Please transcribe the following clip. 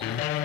Bye.